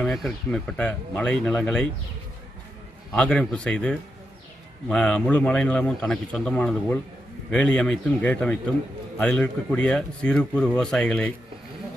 ஏக்கருக்கு மேற்பட்ட மலை நிலங்களை ஆக்கிரமிப்பு செய்து முழு மலை நிலமும் தனக்கு சொந்தமானது போல் வேலி அமைத்தும் கேட் அமைத்தும் அதில் இருக்கக்கூடிய சிறு குறு விவசாயிகளை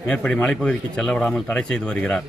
மேற்படி மலைப்பகுதிக்கு செல்ல விடாமல் தடை செய்து வருகிறார்.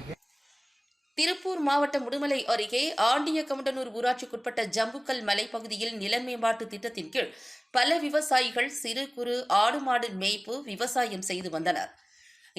திருப்பூர் மாவட்டம் முடுமலை அருகே ஆண்டிய கமண்டனூர் ஊராட்சிக்குட்பட்ட ஜம்புக்கல் மலைப்பகுதியில் நில மேம்பாட்டு திட்டத்தின் கீழ் பல விவசாயிகள் சிறு குறு ஆடு மாடு மேய்ப்பு விவசாயம் செய்து வந்தனர்.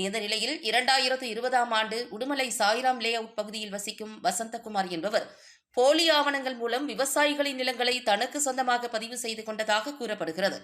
இந்த நிலையில் இரண்டாயிரத்து இருபதாம் ஆண்டு உடுமலை சாய்ராம் லே அவுட் பகுதியில் வசிக்கும் வசந்தகுமார் என்பவர் போலி ஆவணங்கள் மூலம் விவசாயிகளின் நிலங்களை தனக்கு சொந்தமாக பதிவு செய்து கொண்டதாக கூறப்படுகிறது.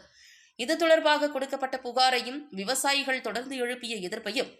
இது தொடர்பாக கொடுக்கப்பட்ட புகாரையும் விவசாயிகள் தொடர்ந்து எழுப்பிய எதிர்ப்பையும்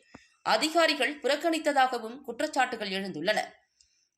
அதிகாரிகள் புறக்கணித்ததாகவும் குற்றச்சாட்டுகள் எழுந்துள்ளன.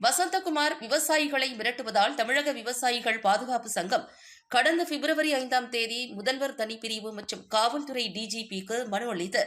வசந்தகுமார் விவசாயிகளை மிரட்டுவதால் தமிழக விவசாயிகள் பாதுகாப்பு சங்கம் கடந்த பிப்ரவரி ஐந்தாம் தேதி முதல்வர் தனிப்பிரிவு மற்றும் காவல்துறை டிஜிபிக்கு மனு அளித்து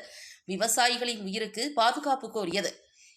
விவசாயிகளின் உயிருக்கு பாதுகாப்பு கோரியது.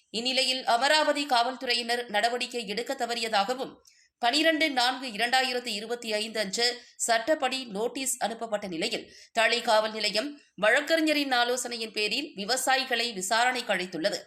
இந்நிலையில் அமராவதி காவல்துறையினர் நடவடிக்கை எடுக்க தவறியதாகவும் பனிரெண்டு நான்கு இரண்டாயிரத்து இருபத்தி ஐந்து அன்று சட்டப்படி நோட்டீஸ் அனுப்பப்பட்ட நிலையில் தளி காவல் நிலையம் வழக்கறிஞரின் ஆலோசனையின் பேரில் விவசாயிகளை விசாரணைக்கு அழைத்துள்ளது.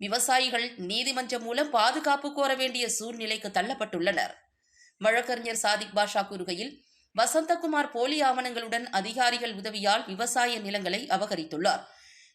விவசாயிகள் நீதிமன்றம் மூலம் பாதுகாப்பு கோர வேண்டிய சூழ்நிலைக்கு தள்ளப்பட்டுள்ளனர். வழக்கறிஞர் சாதிக் பாஷா கூறுகையில் வசந்தகுமார் போலி ஆவணங்களுடன் அதிகாரிகள் உதவியால் விவசாய நிலங்களை அபகரித்துள்ளார்.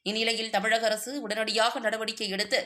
இந்நிலையில் தமிழக அரசு உடனடியாக நடவடிக்கை எடுத்து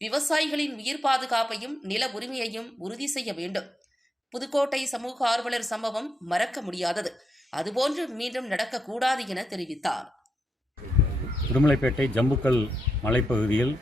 விவசாயிகளின் உயிர் பாதுகாப்பையும் நில உரிமையையும் உறுதி செய்ய வேண்டும். புதுக்கோட்டை சமூக ஆர்வலர் சம்பவம் மறக்க முடியாதது. அதுபோன்று மீண்டும் நடக்கக்கூடாது என தெரிவித்தார். உடுமலைப்பேட்டை ஜம்புக்கல் மலைப்பகுதியில்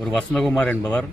ஒரு வசந்தகுமார் என்பவர்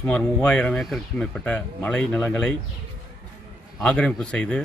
சுமார் மூவாயிரம் ஏக்கருக்கு மேற்பட்ட மலை நிலங்களை ஆக்கிரமிப்பு செய்து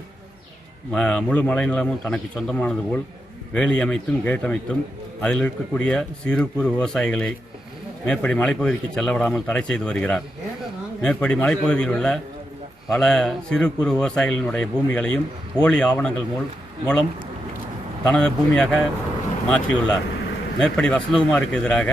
முழு மலை நிலமும் தனக்கு சொந்தமானது போல் வேலி அமைத்தும் கேட் அமைத்தும் அதில் இருக்கக்கூடிய சிறு குறு விவசாயிகளை மேற்படி மலைப்பகுதிக்கு செல்ல விடாமல் தடை செய்து வருகிறார். மேற்படி மலைப்பகுதியில் உள்ள பல சிறு குறு விவசாயிகளினுடைய பூமிகளையும் போலி ஆவணங்கள் மூலம் தனது பூமியாக மாற்றியுள்ளார். மேற்படி வசந்தகுமாருக்கு எதிராக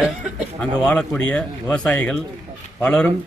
அங்கு வாழக்கூடிய விவசாயிகள் பலரும்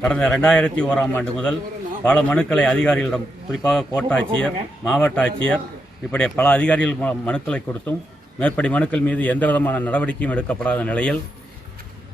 கடந்த ரெண்டாயிரத்தி ஓராம் ஆண்டு முதல் பல மனுக்களை அதிகாரிகளிடம் குறிப்பாக கோட்டாட்சியர் மாவட்ட ஆட்சியர் இப்படி பல அதிகாரிகள் மூலம் மனுக்களை கொடுத்தும் மேற்படி மனுக்கள் மீது எந்த விதமான நடவடிக்கையும் எடுக்கப்படாத நிலையில்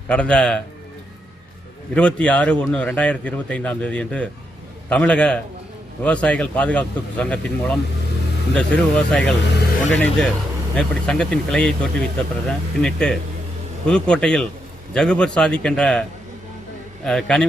கடந்த இருபத்தி ஆறு ஒன்று ரெண்டாயிரத்தி இருபத்தைந்தாம் தேதி என்று தமிழக விவசாயிகள் பாதுகாப்பு சங்கத்தின் மூலம் இந்த சிறு விவசாயிகள் ஒன்றிணைந்து மேற்படி சங்கத்தின் கிளையை தோற்றுவித்த பின்னிட்டு புதுக்கோட்டையில் ஜகுபர் சாதிக் என்ற கனி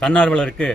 தன்னார்வலருக்கு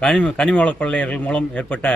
கனிம கனிம வள கொள்ளையர்கள் மூலம் ஏற்பட்ட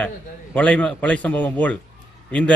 கொலை கொலை சம்பவம் போல் இந்த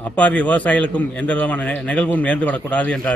அப்பாவி விவசாயிகளுக்கும் எந்த விதமான நெ- நிகழ்வும் நேர்ந்து விடக்கூடாது என்ற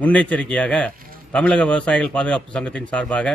முன்னெச்சரிக்கையாக தமிழக விவசாயிகள் பாதுகாப்பு சங்கத்தின் சார்பாக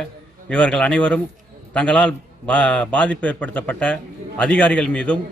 இவர்கள் அனைவரும் தங்களால் பா- பாதிப்பு ஏற்படுத்தப்பட்ட அதிகாரிகள் மீதும்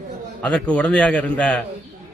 அதற்கு உடந்தையாக இருந்த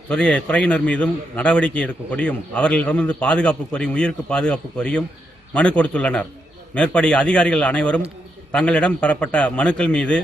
துறை துறையினர் மீதும் நடவடிக்கை எடுக்க கோரியும் அவர்களிடமிருந்து பாதுகாப்பு கோரியும் உயிருக்கு பாதுகாப்பு கோரியும் மனு கொடுத்துள்ளனர். மேற்படி அதிகாரிகள் அனைவரும் தங்களிடம் பெறப்பட்ட மனுக்கள் மீது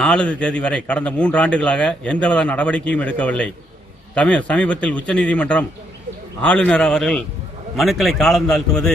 நாலு தேதி வரை கடந்த மூன்று ஆண்டுகளாக எந்தவித நடவடிக்கையும் எடுக்கவில்லை. தமிழ் சமீபத்தில் உச்சநீதிமன்றம் ஆளுநர் அவர்கள் மனுக்களை காலம் தாழ்த்துவது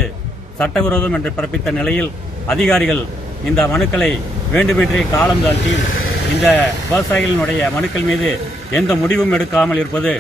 சட்டவிரோதம் என்று பிறப்பித்த நிலையில் அதிகாரிகள் இந்த மனுக்களை வேண்டுமென்றே காலம் தாழ்த்தியும் இந்த விவசாயிகளினுடைய மனுக்கள் மீது எந்த முடிவும் எடுக்காமல் இருப்பது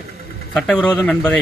சட்டவிரோதம் என்பதை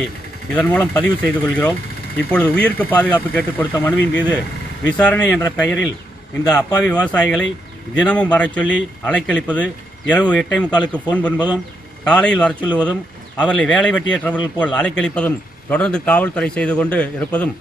இதன் மூலம் பதிவு செய்து கொள்கிறோம். இப்பொழுது உயிருக்கு பாதுகாப்பு கேட்டுக் கொடுத்த மனுவின் மீது விசாரணை என்ற பெயரில் இந்த அப்பாவி விவசாயிகளை தினமும் வரச் சொல்லி அலைக்கழிப்பது இரவு எட்டே முக்காலுக்கு ஃபோன் பண்ணுவதும் காலையில் வரச் சொல்லுவதும் அவர்களை வேலை வெட்டியற்றவர்கள் போல் அலைக்கழிப்பதும் தொடர்ந்து காவல்துறை செய்து கொண்டு இருப்பதும்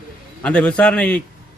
அந்த விசாரணை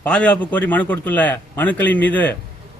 பாதுகாப்பு கோரி மனு கொடுத்துள்ள மனுக்களின் மீது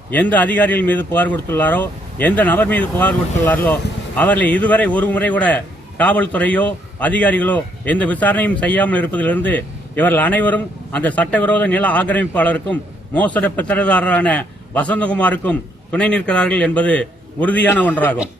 எந்த அதிகாரிகள் மீது புகார் கொடுத்துள்ளாரோ எந்த நபர் மீது புகார் கொடுத்துள்ளாரோ அவர்களை இதுவரை ஒரு முறை கூட காவல்துறையோ அதிகாரிகளோ எந்த விசாரணையும் செய்யாமல் இருப்பதிலிருந்து இவர்கள் அனைவரும் அந்த சட்டவிரோத நில ஆக்கிரமிப்பாளருக்கும் மோசட பத்திரதாரரான வசந்தகுமாருக்கும் துணை நிற்கிறார்கள் என்பது உறுதியான ஒன்றாகும்.